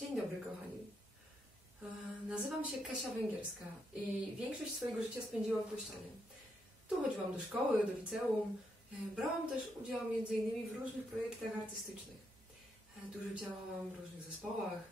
Dzień dobry, kochani. E, Nazywam się Kasia Węgierska i większość swojego życia spędziłam w Kościanie. Tu chodziłam do szkoły, do liceum. E, Brałam też udział m.in. w różnych projektach artystycznych. E, Dużo działałam w różnych zespołach,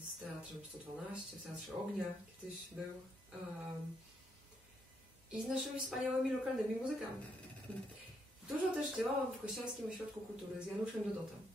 z Teatrem 112, w Teatrze Ognia kiedyś był i z naszymi wspaniałymi lokalnymi muzykami. Dużo też działałam w Kościańskim Ośrodku Kultury z Januszem Dodotem.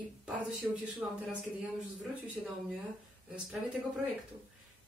I bardzo się ucieszyłam teraz, kiedy Janusz zwrócił się do mnie w sprawie tego projektu.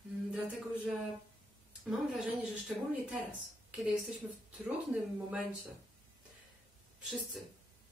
Mm, Dlatego, że mam wrażenie, że szczególnie teraz, kiedy jesteśmy w trudnym momencie, wszyscy,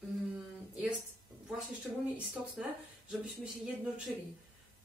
mm, jest właśnie szczególnie istotne, żebyśmy się jednoczyli.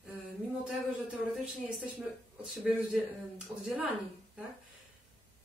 Y, Mimo tego, że teoretycznie jesteśmy od siebie y, oddzielani, tak?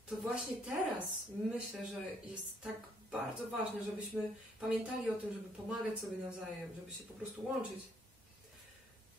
to właśnie teraz myślę, że jest tak bardzo ważne, żebyśmy pamiętali o tym, żeby pomagać sobie nawzajem, żeby się po prostu łączyć.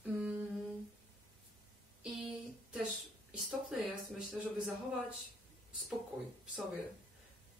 Mm, I też istotne jest, myślę, żeby zachować spokój w sobie,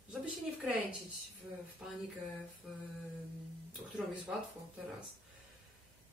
żeby się nie wkręcić w, w panikę, w, o którą jest łatwo teraz.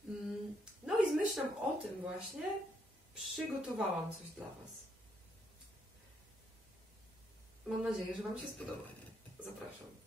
Mm, No i z myślą o tym właśnie przygotowałam coś dla Was. Mam nadzieję, że Wam się spodoba. Zapraszam.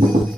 you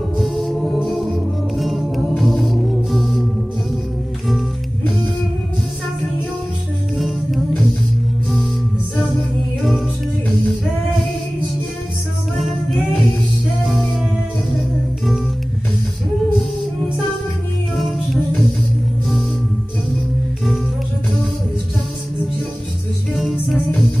coś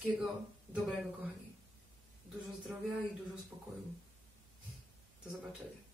Wszystkiego dobrego, kochani. Dużo zdrowia i dużo spokoju. Do zobaczenia.